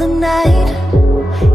the night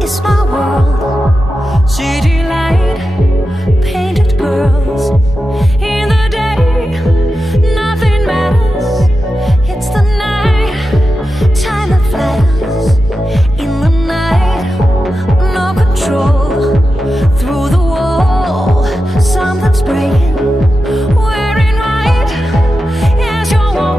is my world. City